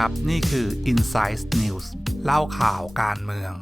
ครับ นี่คือ Insight News เล่าข่าวการเมือง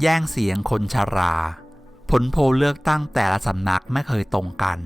แย่งเสียงคนชรา ผลโพลเลือกตั้งแต่ละสำนักไม่เคยตรงกัน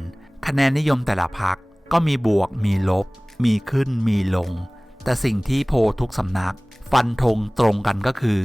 คะแนนนิยมแต่ละพักก็มีบวกมีลบ มีขึ้นมีลง แต่สิ่งที่โพลทุกสำนัก ฟันธงตรงกันก็คือ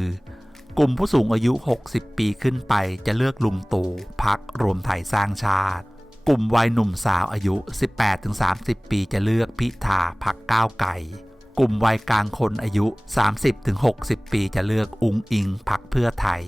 กลุ่มผู้สูงอายุ 60 ปีขึ้นไปจะเลือกลุงตู่พักรวมไทยสร้างชาติ กลุ่มวัยหนุ่มสาวอายุ 18-30 ปีจะเลือกพิธาพักก้าวไก่ กลุ่มวัยกลางคนอายุ 30-60 ปีจะเลือกอุงอิงพักเพื่อไทย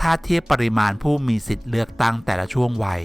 ถ้าเทียบปริมาณผู้มีสิทธิ์เลือกตั้งแต่ละช่วงวัย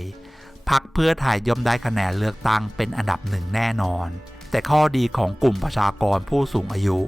พักเพื่อไทยย่อมได้คะแนนเลือกตั้งเป็นอันดับหนึ่งแน่นอน แต่ข้อดีของกลุ่มประชากรผู้สูงอายุ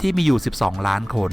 ที่มีอยู่ 12 ล้านคน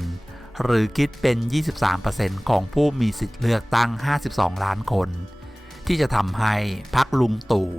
หรือคิดเป็น 23%ของผู้มีสิทธิ์เลือกตั้ง 52 ล้านคน ที่จะทำให้พักลุงตู่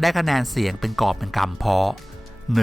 ได้คะแนนเสียงเป็นกอบเป็นกำเพาะ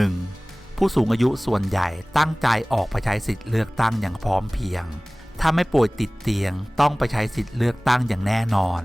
1. ผู้สูงอายุส่วนใหญ่ตั้งใจออกไปใช้สิทธิ์เลือกตั้งอย่างพร้อมเพียง ถ้าไม่ป่วยติดเตียงต้องไปใช้สิทธิ์เลือกตั้งอย่างแน่นอน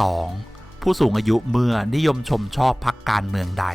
2. ผู้สูงอายุเมื่อนิยมชมชอบพักการเมืองใด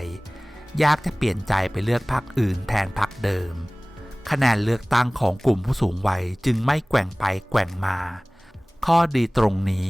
ยากจะเปลี่ยนใจไปเลือกพักอื่นแทนพักเดิม คะแนนเลือกตั้งของกลุ่มผู้สูงวัยจึงไม่แกว่งไปแกว่งมา ข้อดีตรงนี้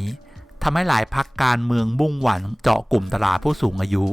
ทำให้หลายพักการเมืองมุ่งหวังเจาะกลุ่มตลาดผู้สูงอายุ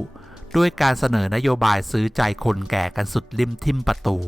ด้วยการเสนอนโยบายซื้อใจคนแก่กันสุดริมทิมประตู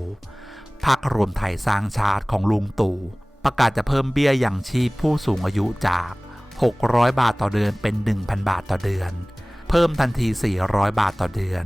พักรวมไทยสร้างชาติของลุงตู่ประกาศจะเพิ่มเบี้ยอย่างชีพผู้สูงอายุจาก 600 บาทต่อเดือนเป็น 1,000 บาทต่อเดือน เพิ่มทันที 400 บาทต่อเดือน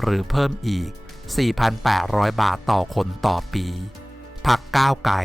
หรือเพิ่มอีก 4,800 บาทต่อคนต่อปีพักก้าวไกล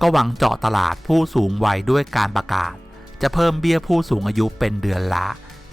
ก็หวังเจาะตลาดผู้สูงวัยด้วยการประกาศ จะเพิ่มเบี้ยผู้สูงอายุเป็นเดือนละ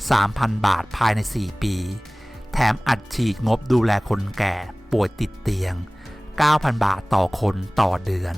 3,000 บาทภายใน 4 ปี ถมอัดฉีดงบดูแลคนแก่ป่วยติดเตียง 9,000 บาทต่อคนต่อเดือน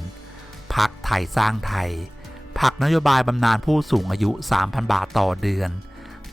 พักไทยสร้างไทยพักนโยบายบำนาญผู้สูงอายุ 3,000 บาทต่อเดือน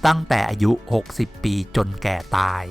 ตั้งแต่อายุ 60 ปีจนแก่ตาย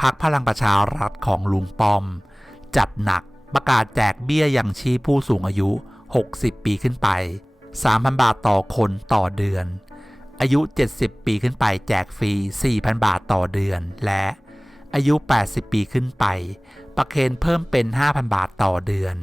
พักพลังประชารัฐของลุงปอม จัดหนักประกาศแจกเบี้ยยังชีพผู้สูงอายุ 60 ปีขึ้นไป 3,000 บาทต่อคนต่อเดือน อายุ 70 ปีขึ้นไปแจกฟรี 4,000 บาทต่อเดือน และ อายุ 80 ปีขึ้นไป ประเคนเพิ่มเป็น 5,000 บาทต่อเดือน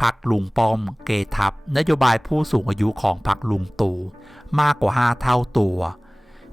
พักลุงป้อม เกทับ นโยบายผู้สูงอายุของพักลุงตู่มากกว่า 5 เท่าตัว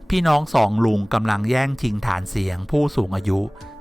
พี่น้องสองลุงกำลังแย่งชิงฐานเสียงผู้สูงอายุ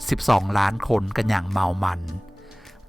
12 ล้านคนกันอย่างเมามัน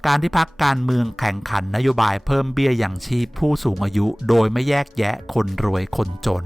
การที่พักการเมืองแข่งขันนโยบายเพิ่มเบี้ยอย่างชีพผู้สูงอายุโดยไม่แยกแยะคนรวยคนจน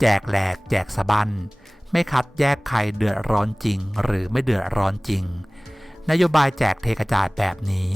แจกแหลกแจกสะบัน ไม่คัดแยกใครเดือดร้อนจริง หรือไม่เดือดร้อนจริง นโยบายแจกเทกระจาดแบบนี้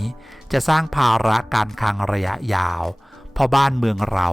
จะสร้างภาระการคลังระยะยาว เพราะบ้านเมืองเรา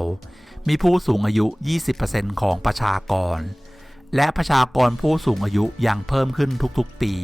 มีผู้สูงอายุ 20%ของประชากร และประชากรผู้สูงอายุยังเพิ่มขึ้นทุกๆปี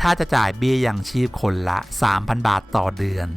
ถ้าจะจ่ายเบี้ยยังชีพคนละ 3,000 บาทต่อเดือน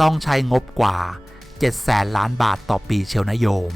ต้องใช้งบกว่า 7 แสนล้านบาทต่อปีเชียวนโยม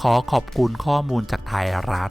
ขอขอบคุณข้อมูลจากไทยรัฐ